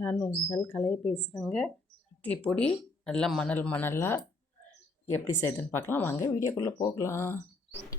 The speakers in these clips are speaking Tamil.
நான் உங்கள் கலையை பேசுகிறேங்க இட்லி பொடி நல்லா மணல் மணலாக எப்படி செய்யுதுன்னு பார்க்கலாம். வாங்க வீடியோக்குள்ளே போகலாம்.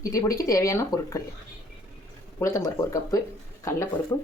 இட்லி பொடிக்கு தேவையான பொருட்கள். உளுத்தம்பருப்பு ஒரு கப்பு கடலப்பருப்பு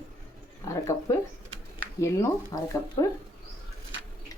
அரை கப்பு எள்ளும் அரை கப்பு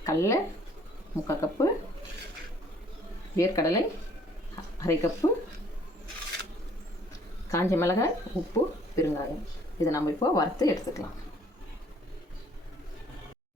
கடல முக்கால் கப்பு வேர்க்கடலை அரை கப்பு காஞ்ச மிளகாய் உப்பு பெருங்காயம். இதை நம்ம இப்போ வறுத்து எடுத்துக்கலாம்.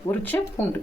உரிச்ச பூண்டு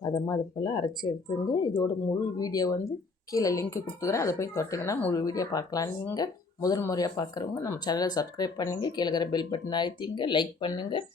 பதமாக அது போல் அரைச்சி எடுத்துருந்து இதோட முழு வீடியோ வந்து கீழே லிங்க் கொடுத்துக்கிறேன். அதை போய் தொட்டிங்கன்னா முழு வீடியோ பார்க்கலாம். நீங்கள் முதல் முறையாக பார்க்குறவங்க நம்ம சேனலை சப்ஸ்கிரைப் பண்ணுங்க. கீழே இருக்கிற பெல் பட்டன் அழுத்திங்க. லைக் பண்ணுங்கள்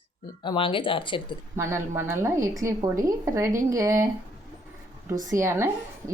வாங்க இதை அரைச்சி எடுத்து மணல் மணலாக இட்லி பொடி ரெடிங்க ருசியான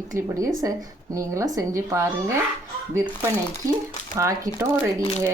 இட்லி பொடியை செ நீங்களும் செஞ்சு பாருங்கள் விற்பனைக்கு பாக்கெட்டும் ரெடிங்க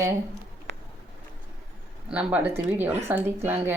நம்ம அடுத்த வீடியோவில் சந்திக்கலாங்க.